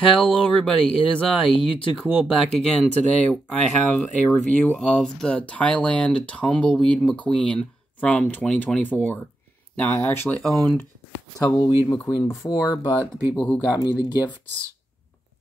Hello everybody, it is I, Cool, back again. Today I have a review of the Thailand Tumbleweed McQueen from 2024. Now I actually owned Tumbleweed McQueen before, but the people who got me the gifts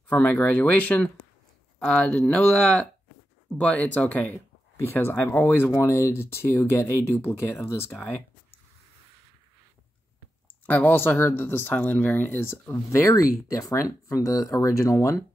for my graduation uh, didn't know that, but it's okay, because I've always wanted to get a duplicate of this guy. I've also heard that this Thailand variant is very different from the original one.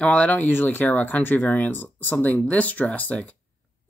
And while I don't usually care about country variants, something this drastic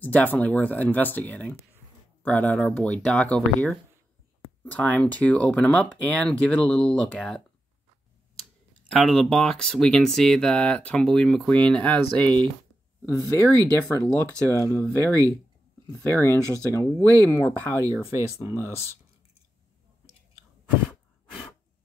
is definitely worth investigating. Brought out our boy Doc over here. Time to open him up and give it a little look at. Out of the box, we can see that Tumbleweed McQueen has a very different look to him. A very, very interesting and way more poutier face than this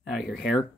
out of your hair.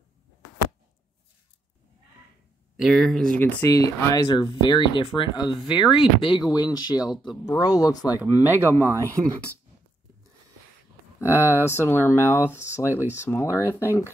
There, as you can see, the eyes are very different. A very big windshield. The bro looks like a Megamind. uh, similar mouth, slightly smaller, I think.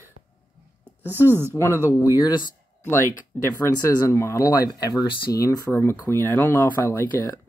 This is one of the weirdest, like, differences in model I've ever seen for a McQueen. I don't know if I like it.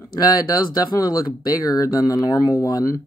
Uh, it does definitely look bigger than the normal one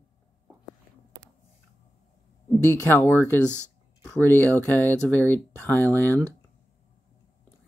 decal work is pretty okay. It's a very Thailand.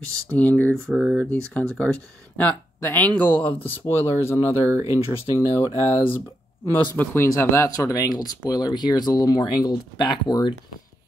Standard for these kinds of cars. Now, the angle of the spoiler is another interesting note, as most McQueens have that sort of angled spoiler. Here is a little more angled backward,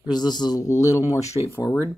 whereas this is a little more straightforward.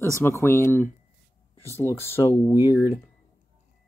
This McQueen just looks so weird.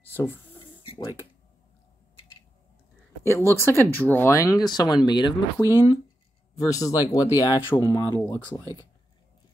So, like, it looks like a drawing someone made of McQueen versus like what the actual model looks like.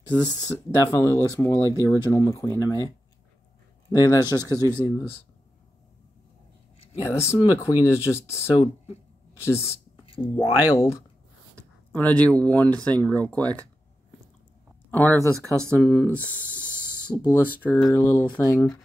This definitely looks more like the original McQueen to me. Think that's just because we've seen this. Yeah, this McQueen is just so, just wild. I'm gonna do one thing real quick. I wonder if this custom blister little thing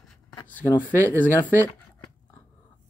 is gonna fit. Is it gonna fit?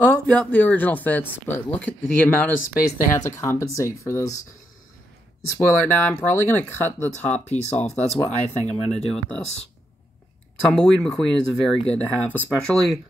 Oh, yep, the original fits, but look at the amount of space they had to compensate for this. Spoiler, now I'm probably going to cut the top piece off. That's what I think I'm going to do with this. Tumbleweed McQueen is very good to have, especially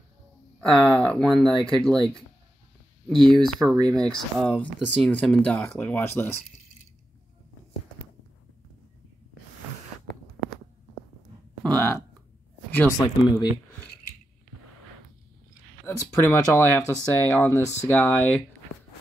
uh, one that I could, like, use for remix of the scene with him and Doc. Like, watch this. that. Just like the movie that's pretty much all I have to say on this guy.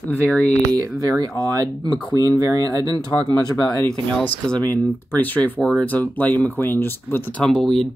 Very, very odd McQueen variant. I didn't talk much about anything else because, I mean, pretty straightforward. It's a Lightning McQueen just with the tumbleweed.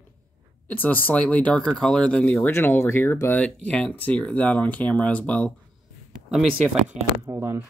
It's a slightly darker color than the original over here, but you can't see that on camera as well. Let me see if I can. Hold on.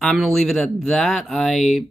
I'm going to leave it at that. I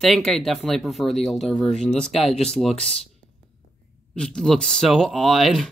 think I definitely prefer the older version. This guy just looks just looks so odd.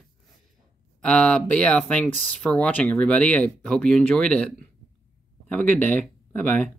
Uh, but yeah, thanks for watching, everybody. I hope you enjoyed it. Have a good day. Bye-bye.